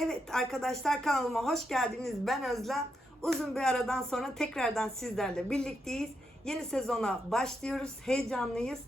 Evet arkadaşlar kanalıma hoş geldiniz. Ben Özlem. Uzun bir aradan sonra tekrardan sizlerle birlikteyiz. Yeni sezona başlıyoruz. Heyecanlıyız.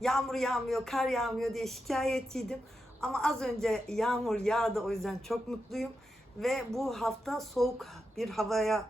Yağmur yağmıyor, kar yağmıyor diye şikayetçiydim. Ama az önce yağmur yağdı o yüzden çok mutluyum. Ve bu hafta soğuk bir havaya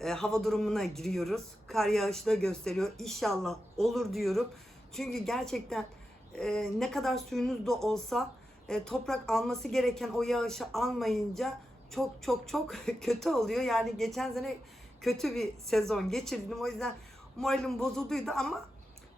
e, hava durumuna giriyoruz. Kar yağışı da gösteriyor. İnşallah olur diyorum. Çünkü gerçekten e, ne kadar suyunuz da olsa e, toprak alması gereken o yağışı almayınca çok çok çok kötü oluyor. Yani geçen sene kötü bir sezon geçirdim. O yüzden moralim bozulduydu ama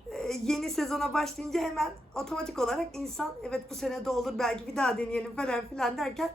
e, yeni sezona başlayınca hemen otomatik olarak insan evet bu sene de olur belki bir daha deneyelim falan filan derken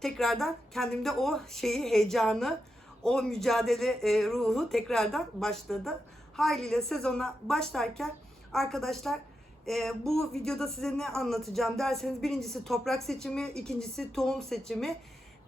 tekrardan kendimde o şeyi, heyecanı, o mücadele e, ruhu tekrardan başladı. Haliyle sezona başlarken arkadaşlar e, bu videoda size ne anlatacağım derseniz birincisi toprak seçimi, ikincisi tohum seçimi.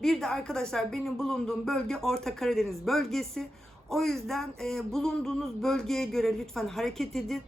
Bir de arkadaşlar benim bulunduğum bölge Orta Karadeniz bölgesi. O yüzden e, bulunduğunuz bölgeye göre lütfen hareket edin.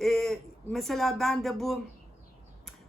E, mesela ben de bu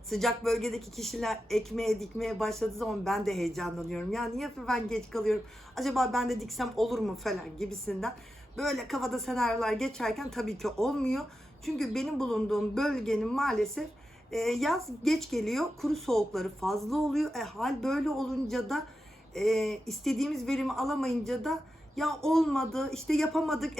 sıcak bölgedeki kişiler ekmeğe dikmeye başladığı zaman ben de heyecanlanıyorum. Ya niye ben geç kalıyorum? Acaba ben de diksem olur mu falan gibisinden. Böyle kafada senaryolar geçerken tabii ki olmuyor. Çünkü benim bulunduğum bölgenin maalesef e, yaz geç geliyor. Kuru soğukları fazla oluyor. E, hal böyle olunca da e, istediğimiz verimi alamayınca da ya olmadı, işte yapamadık,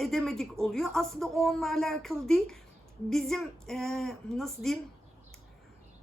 edemedik oluyor. Aslında o onlarla alakalı değil. Bizim e, nasıl diyeyim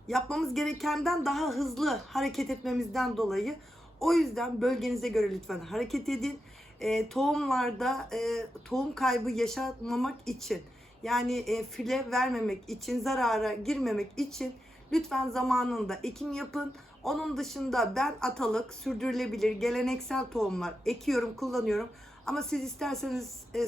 yapmamız gerekenden daha hızlı hareket etmemizden dolayı o yüzden bölgenize göre lütfen hareket edin. E, tohumlarda e, tohum kaybı yaşatmamak için yani e, file vermemek için zarara girmemek için lütfen zamanında ekim yapın. Onun dışında ben atalık, sürdürülebilir, geleneksel tohumlar ekiyorum, kullanıyorum. Ama siz isterseniz e,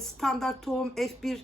standart tohum F1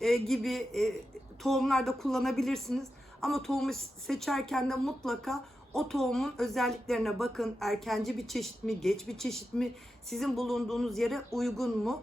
e, gibi e, tohumlar da kullanabilirsiniz. Ama tohumu seçerken de mutlaka o tohumun özelliklerine bakın. Erkenci bir çeşit mi, geç bir çeşit mi, sizin bulunduğunuz yere uygun mu?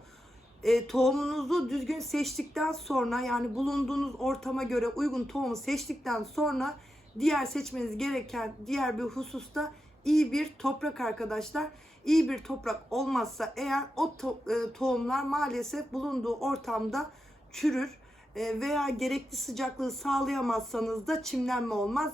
E, tohumunuzu düzgün seçtikten sonra yani bulunduğunuz ortama göre uygun tohumu seçtikten sonra diğer seçmeniz gereken diğer bir hususta iyi bir toprak arkadaşlar. İyi bir toprak olmazsa eğer o to- e, tohumlar maalesef bulunduğu ortamda çürür e, veya gerekli sıcaklığı sağlayamazsanız da çimlenme olmaz.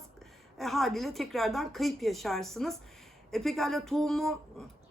E, haliyle tekrardan kayıp yaşarsınız. E, pekala tohumu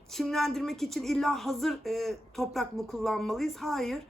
çimlendirmek için illa hazır e, toprak mı kullanmalıyız? Hayır.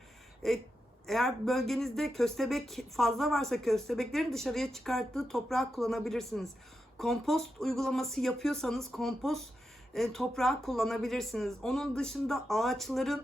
E, eğer bölgenizde köstebek fazla varsa köstebeklerin dışarıya çıkarttığı toprağı kullanabilirsiniz. Kompost uygulaması yapıyorsanız kompost e, toprağı kullanabilirsiniz. Onun dışında ağaçların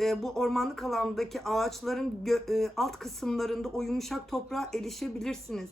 e, bu ormanlık alandaki ağaçların e, alt kısımlarında o yumuşak toprağa erişebilirsiniz.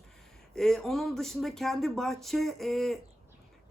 E, onun dışında kendi bahçe e,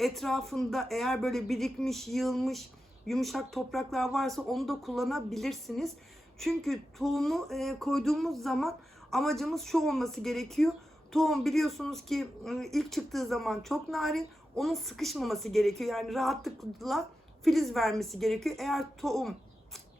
etrafında eğer böyle birikmiş, yığılmış yumuşak topraklar varsa onu da kullanabilirsiniz. Çünkü tohumu e, koyduğumuz zaman amacımız şu olması gerekiyor. Tohum biliyorsunuz ki e, ilk çıktığı zaman çok narin, onun sıkışmaması gerekiyor. Yani rahatlıkla filiz vermesi gerekiyor. Eğer tohum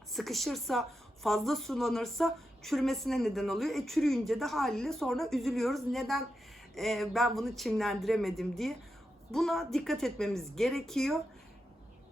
sıkışırsa, fazla sulanırsa çürümesine neden oluyor. E çürüyünce de haliyle sonra üzülüyoruz. Neden e, ben bunu çimlendiremedim diye. Buna dikkat etmemiz gerekiyor.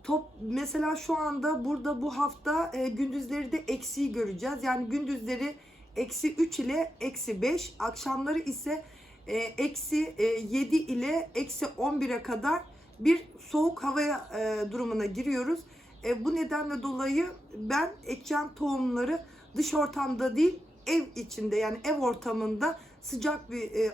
Top mesela şu anda burada bu hafta e, gündüzleri de eksiği göreceğiz. Yani gündüzleri eksi 3 ile eksi 5, akşamları ise e, eksi e, 7 ile eksi 11'e kadar bir soğuk havaya e, durumuna giriyoruz. E, bu nedenle dolayı ben ekeceğim tohumları dış ortamda değil ev içinde yani ev ortamında sıcak bir e,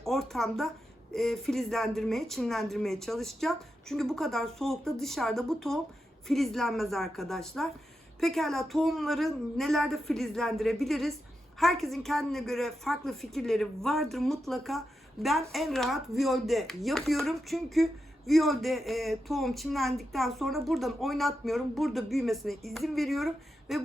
ortamda e, filizlendirmeye, çimlendirmeye çalışacağım. Çünkü bu kadar soğukta dışarıda bu tohum filizlenmez arkadaşlar. Pekala tohumları nelerde filizlendirebiliriz? Herkesin kendine göre farklı fikirleri vardır mutlaka. Ben en rahat viyolde yapıyorum. Çünkü viyolde e, tohum çimlendikten sonra buradan oynatmıyorum. Burada büyümesine izin veriyorum. Ve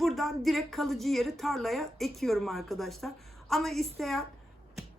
buradan direkt kalıcı yeri tarlaya ekiyorum arkadaşlar. Ama isteyen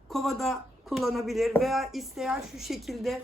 kovada kullanabilir veya isteyen şu şekilde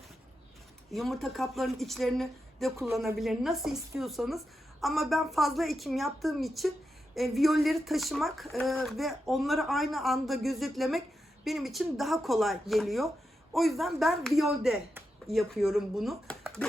yumurta kaplarının içlerini de kullanabilir. Nasıl istiyorsanız. Ama ben fazla ekim yaptığım için e, viyolleri taşımak e, ve onları aynı anda gözetlemek benim için daha kolay geliyor. O yüzden ben viyolde yapıyorum bunu.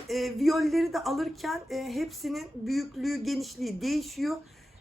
E, viyolleri de alırken e, hepsinin büyüklüğü, genişliği değişiyor.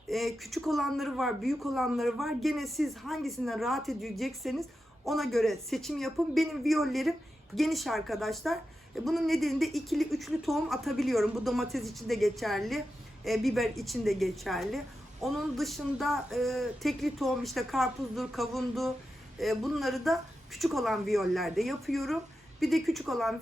E, küçük olanları var, büyük olanları var. Gene siz hangisinden rahat edecekseniz ona göre seçim yapın. Benim viyollerim geniş arkadaşlar. E, bunun nedeni de ikili, üçlü tohum atabiliyorum. Bu domates için de geçerli, e, biber için de geçerli. Onun dışında e, tekli tohum işte karpuzdur, kavundu. E, bunları da küçük olan viyollerde yapıyorum. Bir de küçük olan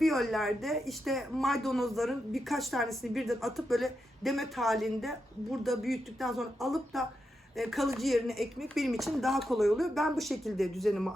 viyollerde işte maydanozların birkaç tanesini birden atıp böyle demet halinde burada büyüttükten sonra alıp da e, kalıcı yerine ekmek benim için daha kolay oluyor. Ben bu şekilde düzenimi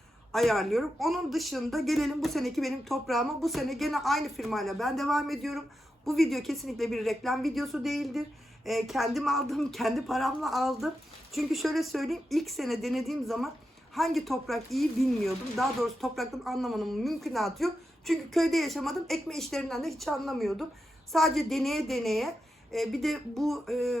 ayarlıyorum. Onun dışında gelelim bu seneki benim toprağıma. Bu sene gene aynı firmayla ben devam ediyorum. Bu video kesinlikle bir reklam videosu değildir. E, kendim aldım, kendi paramla aldım. Çünkü şöyle söyleyeyim, ilk sene denediğim zaman hangi toprak iyi bilmiyordum. Daha doğrusu topraktan anlamanın mümkünatı yok. Çünkü köyde yaşamadım, ekme işlerinden de hiç anlamıyordum. Sadece deneye deneye. e, bir de bu e,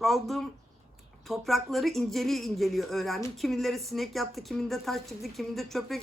aldığım toprakları inceliyor inceliyor öğrendim. Kimileri sinek yaptı, kiminde taş çıktı, kiminde çöpek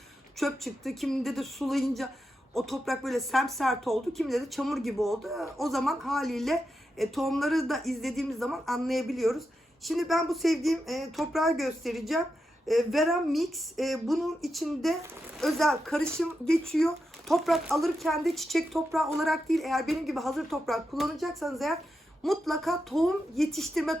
çöp çıktı, kiminde de sulayınca o toprak böyle semsert oldu, kiminde de çamur gibi oldu. O zaman haliyle e, tohumları da izlediğimiz zaman anlayabiliyoruz. Şimdi ben bu sevdiğim e, toprağı göstereceğim. E, Vera Mix e, bunun içinde özel karışım geçiyor. Toprak alırken de çiçek toprağı olarak değil eğer benim gibi hazır toprak kullanacaksanız eğer mutlaka tohum yetiştirme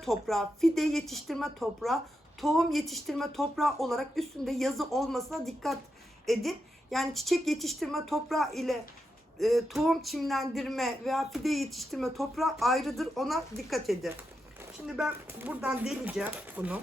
toprağı, fide yetiştirme toprağı, tohum yetiştirme toprağı olarak üstünde yazı olmasına dikkat edin. Yani çiçek yetiştirme toprağı ile e, tohum çimlendirme veya fide yetiştirme toprağı ayrıdır. Ona dikkat edin. Şimdi ben buradan deleceğim bunu.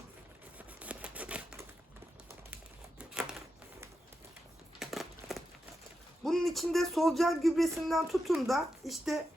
Bunun içinde solucan gübresinden tutun da işte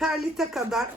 perlite kadar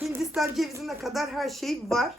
Hindistan cevizine kadar her şey var.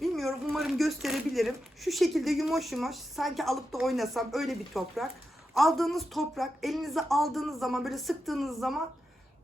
Bilmiyorum umarım gösterebilirim. Şu şekilde yumuş yumuş sanki alıp da oynasam öyle bir toprak. Aldığınız toprak elinize aldığınız zaman böyle sıktığınız zaman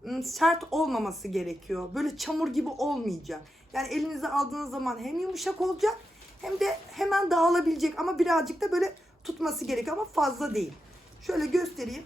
ım, sert olmaması gerekiyor. Böyle çamur gibi olmayacak. Yani elinize aldığınız zaman hem yumuşak olacak hem de hemen dağılabilecek ama birazcık da böyle tutması gerekiyor ama fazla değil. Şöyle göstereyim.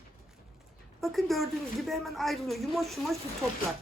Bakın gördüğünüz gibi hemen ayrılıyor. Yumuş yumuş bir toprak.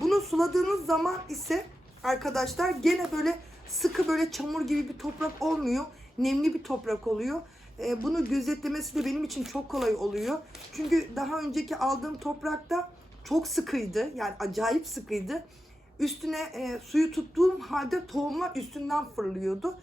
Bunu suladığınız zaman ise arkadaşlar gene böyle sıkı böyle çamur gibi bir toprak olmuyor. Nemli bir toprak oluyor. Ee, bunu gözetlemesi de benim için çok kolay oluyor. Çünkü daha önceki aldığım toprakta çok sıkıydı. Yani acayip sıkıydı. Üstüne e, suyu tuttuğum halde tohumlar üstünden fırlıyordu.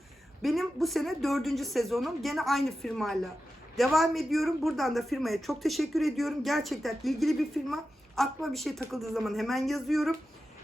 Benim bu sene dördüncü sezonum. Gene aynı firmayla devam ediyorum. Buradan da firmaya çok teşekkür ediyorum. Gerçekten ilgili bir firma. Aklıma bir şey takıldığı zaman hemen yazıyorum.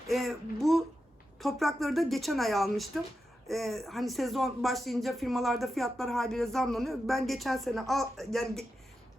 Ee, bu toprakları da geçen ay almıştım. Ee, hani sezon başlayınca firmalarda fiyatlar haliyle zamlanıyor. Ben geçen sene al, yani ge-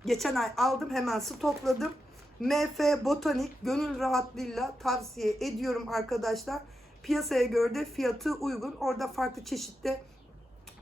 geçen ay aldım hemen stokladım. MF Botanik gönül rahatlığıyla tavsiye ediyorum arkadaşlar. Piyasaya göre de fiyatı uygun. Orada farklı çeşitte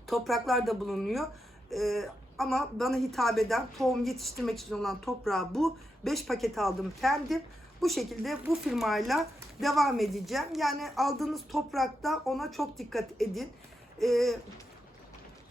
topraklar da bulunuyor. Ee, ama bana hitap eden tohum yetiştirmek için olan toprağı bu. 5 paket aldım kendim. Bu şekilde bu firmayla devam edeceğim. Yani aldığınız toprakta ona çok dikkat edin. Ee,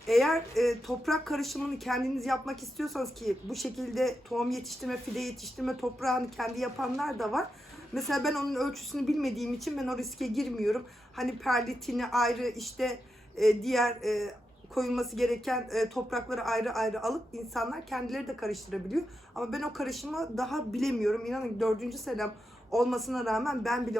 eğer e, toprak karışımını kendiniz yapmak istiyorsanız ki bu şekilde tohum yetiştirme, fide yetiştirme toprağını kendi yapanlar da var. Mesela ben onun ölçüsünü bilmediğim için ben o riske girmiyorum. Hani perlitini ayrı işte e, diğer e, koyulması gereken e, toprakları ayrı ayrı alıp insanlar kendileri de karıştırabiliyor. Ama ben o karışımı daha bilemiyorum. İnanın dördüncü senem olmasına rağmen ben bile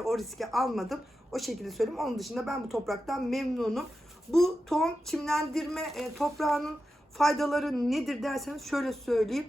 o riski almadım. O şekilde söyleyeyim. Onun dışında ben bu topraktan memnunum. Bu tohum çimlendirme e, toprağının faydaları nedir derseniz şöyle söyleyeyim.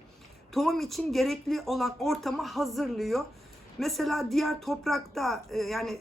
Tohum için gerekli olan ortamı hazırlıyor. Mesela diğer toprakta e, yani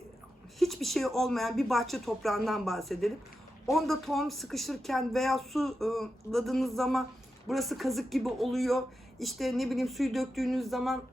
hiçbir şey olmayan bir bahçe toprağından bahsedelim. Onda tohum sıkışırken veya su suladığınız zaman burası kazık gibi oluyor. İşte ne bileyim suyu döktüğünüz zaman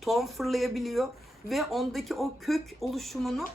tohum fırlayabiliyor ve ondaki o kök oluşumunu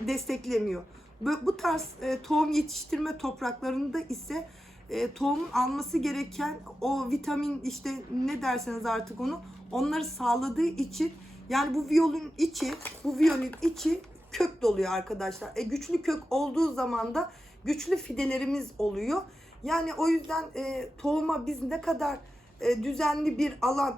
desteklemiyor. Bu, bu tarz e, tohum yetiştirme topraklarında ise e, tohumun alması gereken o vitamin işte ne derseniz artık onu onları sağladığı için yani bu viyolun içi bu viyolun içi kök doluyor arkadaşlar. E, güçlü kök olduğu zaman da güçlü fidelerimiz oluyor. Yani o yüzden e, tohuma biz ne kadar e, düzenli bir alan,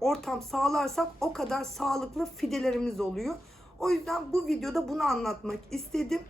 ortam sağlarsak o kadar sağlıklı fidelerimiz oluyor. O yüzden bu videoda bunu anlatmak istedim.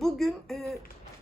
Bugün e,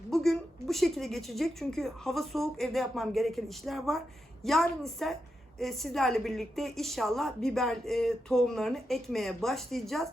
bugün bu şekilde geçecek çünkü hava soğuk, evde yapmam gereken işler var. Yarın ise e, sizlerle birlikte inşallah biber e, tohumlarını ekmeye başlayacağız.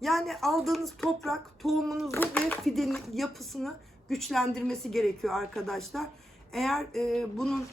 Yani aldığınız toprak tohumunuzu ve fidenin yapısını güçlendirmesi gerekiyor arkadaşlar. Eğer e, bunun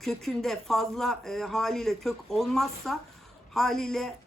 kökünde fazla e, haliyle kök olmazsa haliyle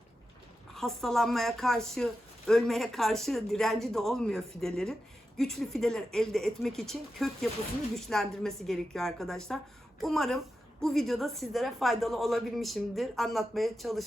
hastalanmaya karşı, ölmeye karşı direnci de olmuyor fidelerin. Güçlü fideler elde etmek için kök yapısını güçlendirmesi gerekiyor arkadaşlar. Umarım bu videoda sizlere faydalı olabilmişimdir. Anlatmaya çalış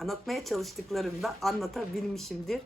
anlatmaya çalıştıklarımda anlatabilmişimdir.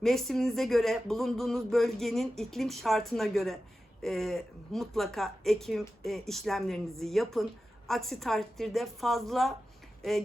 Mevsiminize göre, bulunduğunuz bölgenin iklim şartına göre e, mutlaka ekim e, işlemlerinizi yapın. Aksi takdirde fazla e,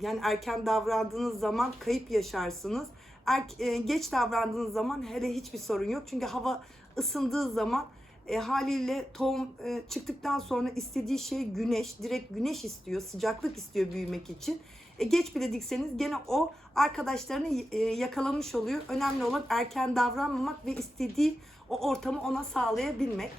yani erken davrandığınız zaman kayıp yaşarsınız. Er, e, geç davrandığınız zaman hele hiçbir sorun yok. Çünkü hava ısındığı zaman e, haliyle tohum e, çıktıktan sonra istediği şey güneş. Direkt güneş istiyor, sıcaklık istiyor büyümek için. E, geç bile dikseniz gene o arkadaşlarını e, yakalamış oluyor. Önemli olan erken davranmamak ve istediği o ortamı ona sağlayabilmek.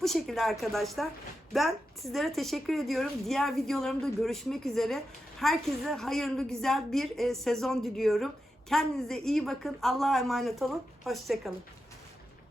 Bu şekilde arkadaşlar. Ben sizlere teşekkür ediyorum. Diğer videolarımda görüşmek üzere. Herkese hayırlı güzel bir e, sezon diliyorum. Kendinize iyi bakın. Allah'a emanet olun. Hoşçakalın.